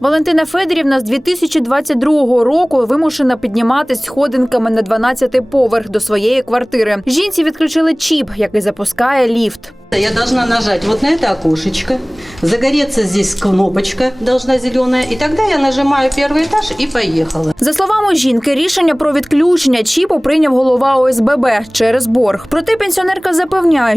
Валентина Федорівна з 2022 року вимушена підніматись сходинками на 12-й поверх до своєї квартири. Жінці відключили чіп, який запускає ліфт. Я должна нажать вот на это окошечко, загореться здесь кнопочка должна зеленая, и тогда я нажимаю первый этаж и поехала. За словами жінки, рішення про відключення чіпу прийняв голова ОСББ через борг. Проте пенсіонерка запевняє,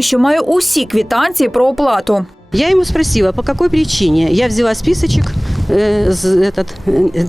що має усі квітанції про оплату. Я ему спросила, по какой причине. Я взяла списочек, э, этот, э,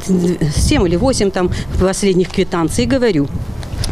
7 или 8 там последних квитанций и говорю,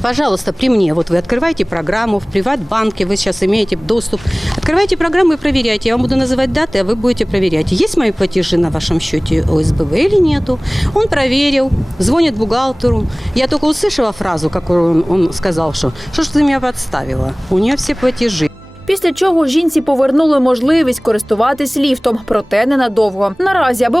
Пожалуйста, при мне, вот вы открываете программу в приватбанке, вы сейчас имеете доступ. Открывайте программу и проверяйте. Я вам буду называть даты, а вы будете проверять, есть мои платежи на вашем счете ОСББ или нету. Он проверил, звонит бухгалтеру. Я только услышала фразу, которую он, он сказал, что что ж ты меня подставила? У нее все платежи. Після чого жінці повернули можливість користуватись ліфтом, проте ненадовго. Наразі, аби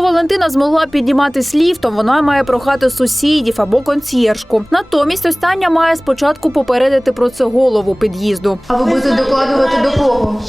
Валентина змогла підніматись ліфтом, вона має прохати сусідів або консьєржку. Натомість остання має спочатку попередити про це голову під'їзду. А ви будете докладувати до кого?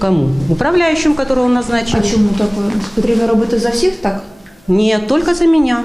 Кому? Управляющему, которого он назначил. А чому так? Потрібно робити за всіх так? Нет, только за меня.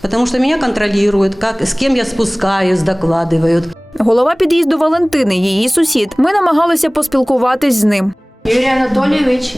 Потому что меня контролируют, как, с кем я спускаюсь, докладывают. Голова під'їзду Валентини, її сусід. Ми намагалися поспілкуватись з ним. Юрій Анатолійович,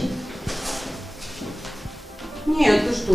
Нет, ты что,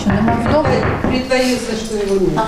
що нема вдома? притворился, что его нет.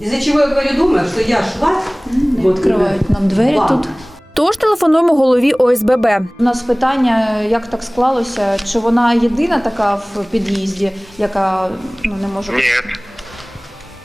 Из-за чего я говорю, думаю, что я шла. Не відкривають нам двері тут. Тож телефонуємо голові ОСББ. У нас питання, як так склалося, чи вона єдина така в під'їзді, яка ну, не може Нет.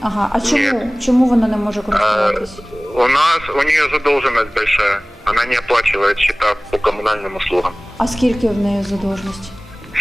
Ага, а чому? Чому вона не може А, користуватись? у нас, у нее задолженность большая. Она не оплачивает счета по коммунальным услугам. А скільки в неї задовженості?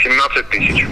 17 тысяч.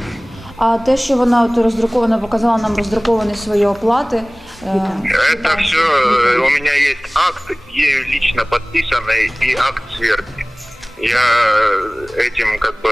А те, що вона от роздрукована, показала нам роздруковані свої оплати. е, Это все, у меня есть акт, ею лично подписанный и акт сверки. Я э, этим как бы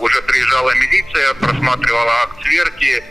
уже приезжала милиция, просматривала акт сверки,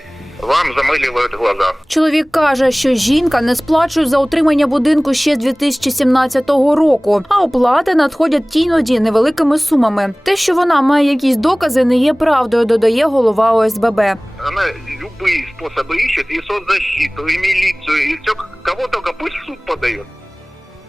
вам замыливают глаза. Чоловік каже, що жінка не сплачує за утримання будинку ще з 2017 року, а оплати надходять іноді невеликими сумами. Те, що вона має якісь докази, не є правдою, додає голова ОСББ. Она любые способы ищет, и соцзащиту, и милицию, и все, кого только, пусть в суд подает.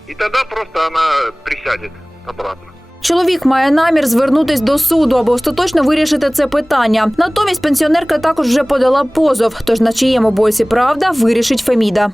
И тогда просто она присядет обратно. Чоловік має намір звернутись до суду, аби остаточно вирішити це питання. Натомість пенсіонерка також вже подала позов. Тож на чиєму боці правда вирішить Феміда.